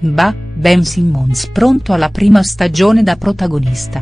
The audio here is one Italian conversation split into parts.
Bah, Ben Simmons pronto alla prima stagione da protagonista.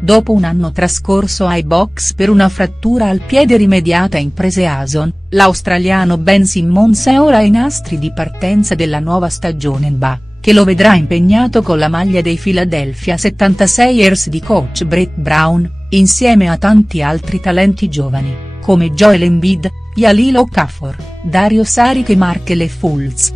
Dopo un anno trascorso ai box per una frattura al piede rimediata in Preseason, l'australiano Ben Simmons è ora ai nastri di partenza della nuova stagione NBA, che lo vedrà impegnato con la maglia dei Philadelphia 76ers di coach Brett Brown, insieme a tanti altri talenti giovani, come Joel Embiid, Yalil Okafor, Dario Saric e Markelle Fultz.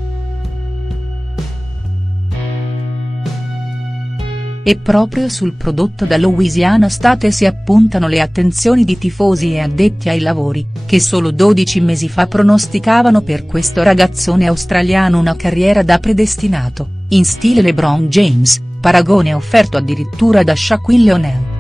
E proprio sul prodotto da Louisiana State si appuntano le attenzioni di tifosi e addetti ai lavori, che solo 12 mesi fa pronosticavano per questo ragazzone australiano una carriera da predestinato, in stile LeBron James, paragone offerto addirittura da Shaquille O'Neal.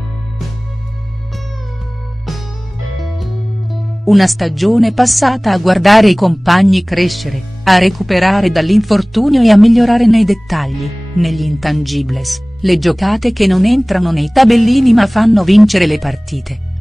Una stagione passata a guardare i compagni crescere, a recuperare dall'infortunio e a migliorare nei dettagli, negli intangibles le giocate che non entrano nei tabellini ma fanno vincere le partite.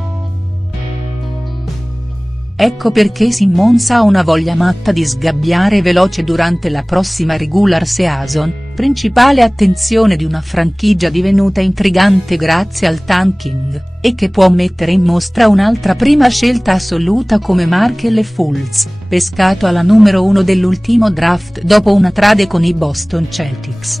Ecco perché Simmons ha una voglia matta di sgabbiare veloce durante la prossima regular season, principale attenzione di una franchigia divenuta intrigante grazie al tanking, e che può mettere in mostra un'altra prima scelta assoluta come Markelle Fultz, pescato alla numero uno dell'ultimo draft dopo una trade con i Boston Celtics.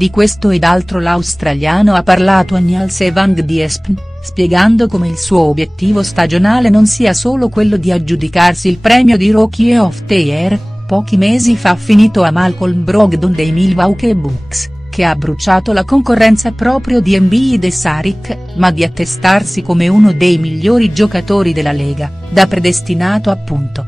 Di questo ed altro l'australiano ha parlato a Niels Evang di Espen, spiegando come il suo obiettivo stagionale non sia solo quello di aggiudicarsi il premio di Rookie of the Year, pochi mesi fa finito a Malcolm Brogdon dei Milwaukee Bucks, che ha bruciato la concorrenza proprio di Embiid e Saric, ma di attestarsi come uno dei migliori giocatori della Lega, da predestinato appunto,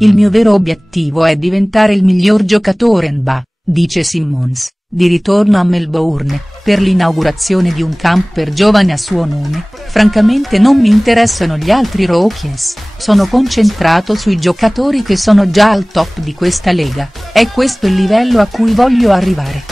il mio vero obiettivo è diventare il miglior giocatore NBA, dice Simmons di ritorno a Melbourne, per l'inaugurazione di un camp per giovani a suo nome, francamente non mi interessano gli altri rookies, sono concentrato sui giocatori che sono già al top di questa lega, è questo il livello a cui voglio arrivare.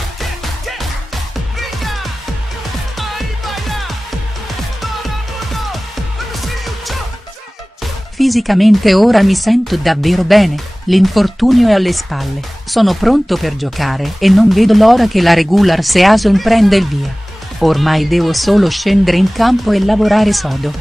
Fisicamente ora mi sento davvero bene, l'infortunio è alle spalle, sono pronto per giocare e non vedo l'ora che la regular season prenda il via. Ormai devo solo scendere in campo e lavorare sodo.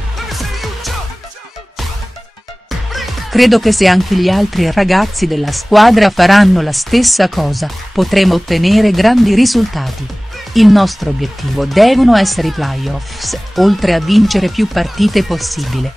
Credo che se anche gli altri ragazzi della squadra faranno la stessa cosa, potremo ottenere grandi risultati. Il nostro obiettivo devono essere i playoffs, oltre a vincere più partite possibile.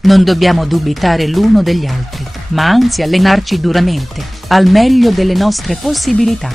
Non dobbiamo dubitare l'uno degli altri, ma anzi allenarci duramente, al meglio delle nostre possibilità.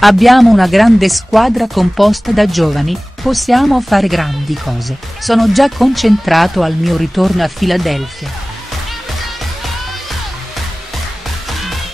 Abbiamo una grande squadra composta da giovani, possiamo fare grandi cose, sono già concentrato al mio ritorno a Filadelfia.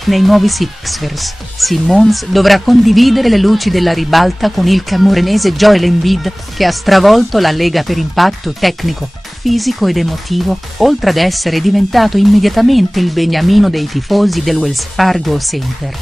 Nei nuovi Sixers, Simmons dovrà condividere le luci della ribalta con il camorenese Joel Embiid, che ha stravolto la lega per impatto tecnico, fisico ed emotivo, oltre ad essere diventato immediatamente il beniamino dei tifosi del Wells Fargo Center.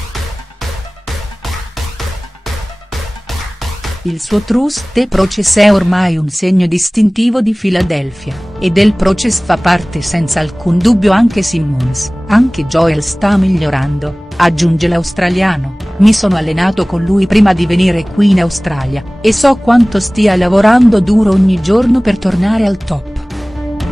Il suo Trust Process è ormai un segno distintivo di Philadelphia, e del Process fa parte senza alcun dubbio anche Simmons, anche Joel sta migliorando, aggiunge l'australiano, mi sono allenato con lui prima di venire qui in Australia, e so quanto stia lavorando duro ogni giorno per tornare al top.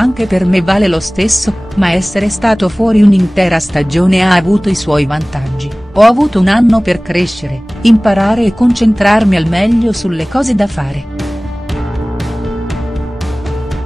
Anche per me vale lo stesso, ma essere stato fuori un'intera stagione ha avuto i suoi vantaggi, ho avuto un anno per crescere, imparare e concentrarmi al meglio sulle cose da fare.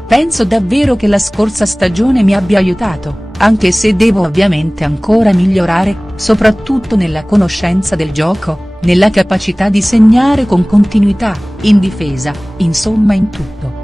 Penso davvero che la scorsa stagione mi abbia aiutato, anche se devo ovviamente ancora migliorare, soprattutto nella conoscenza del gioco, nella capacità di segnare con continuità, in difesa, insomma in tutto.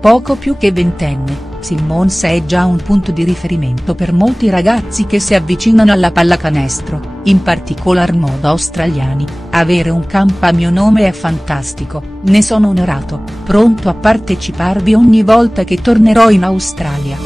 Poco più che ventenne, Simmons è già un punto di riferimento per molti ragazzi che si avvicinano alla pallacanestro, in particolar modo australiani, avere un campo a mio nome è fantastico, ne sono onorato, pronto a parteciparvi ogni volta che tornerò in Australia.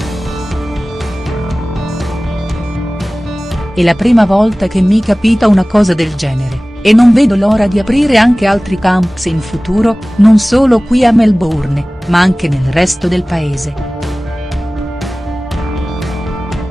è la prima volta che mi capita una cosa del genere, e non vedo l'ora di aprire anche altri camps in futuro, non solo qui a Melbourne, ma anche nel resto del paese.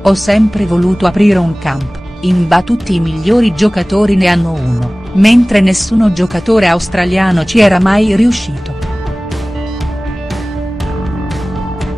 Ho sempre voluto aprire un camp, in Ba tutti i migliori giocatori ne hanno uno, mentre nessuno giocatore australiano ci era mai riuscito.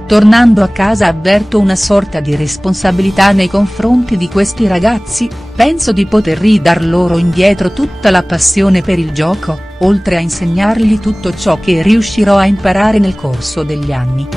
Tornando a casa avverto una sorta di responsabilità nei confronti di questi ragazzi, penso di poter ridar loro indietro tutta la passione per il gioco, oltre a insegnargli tutto ciò che riuscirò a imparare nel corso degli anni.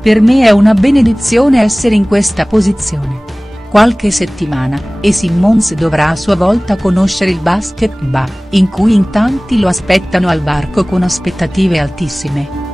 Per me è una benedizione essere in questa posizione qualche settimana, e Simmons dovrà a sua volta conoscere il basket ba, in cui in tanti lo aspettano al varco con aspettative altissime.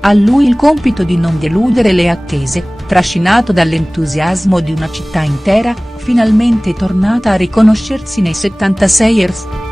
A lui il compito di non deludere le attese, trascinato dall'entusiasmo di una città intera, finalmente tornata a riconoscersi nei 76ers.